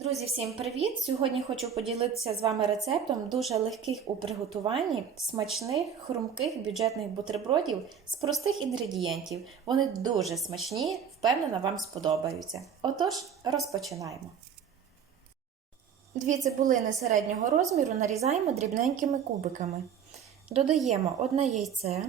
Друзі, всім привіт! Сьогодні хочу поділитися з вами рецептом дуже легких у приготуванні, смачних, хрумких бюджетних бутербродів з простих інгредієнтів. Вони дуже смачні, впевнена, вам сподобаються. Отож, розпочинаємо. Дві цибулини середнього розміру нарізаємо дрібненькими кубиками. Додаємо одне яйце,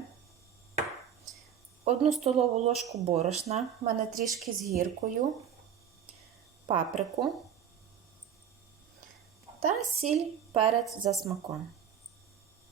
одну столову ложку борошна, в мене трішки з гіркою, паприку та сіль перець за смаком.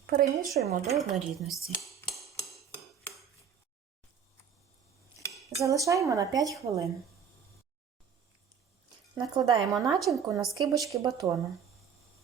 Перемішуємо до однорідності. Залишаємо на 5 хвилин. Накладаємо начинку на скибочки батону.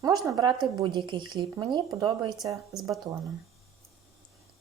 Можна брати будь-який хліб, мені подобається з батоном.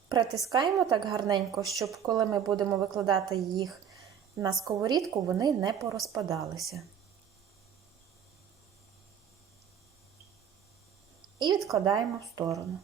Притискаємо так гарненько, щоб коли ми будемо викладати їх на сковорідку, вони не порозпадалися. І відкладаємо в сторону.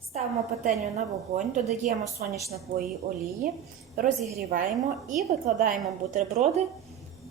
Ставимо пательню на вогонь, додаємо соняшникової олії, розігріваємо і викладаємо бутерброди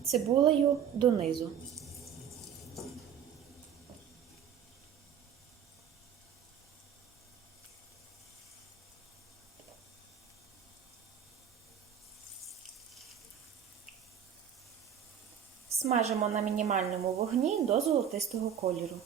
цибулею донизу. Смажимо на мінімальному вогні до золотистого кольору.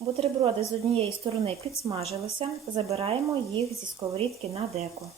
Бутерброди з однієї сторони підсмажилися, забираємо їх зі сковорідки на деко.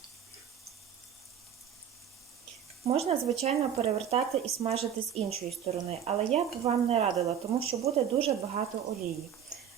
Можна, звичайно, перевертати і смажити з іншої сторони, але я б вам не радила, тому що буде дуже багато олії.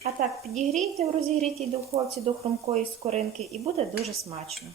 А так, підігрійте в розігрітій духовці до хрумкої скоринки і буде дуже смачно.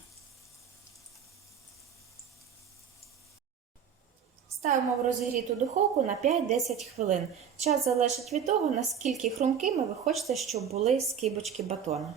Ставимо в розігріту духовку на 5-10 хвилин. Час залежить від того, наскільки хрумкими ви хочете, щоб були скибочки батона.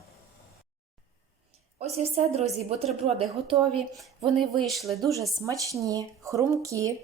Ось і все, друзі, бутерброди готові. Вони вийшли дуже смачні, хрумкі,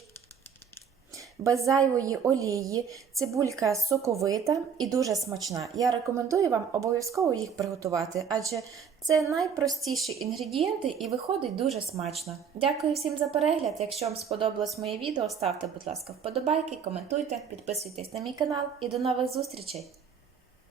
без зайвої олії, цибулька соковита і дуже смачна. Я рекомендую вам обов'язково їх приготувати, адже це найпростіші інгредієнти і виходить дуже смачно. Дякую всім за перегляд. Якщо вам сподобалось моє відео, ставте, будь ласка, вподобайки, коментуйте, підписуйтесь на мій канал і до нових зустрічей!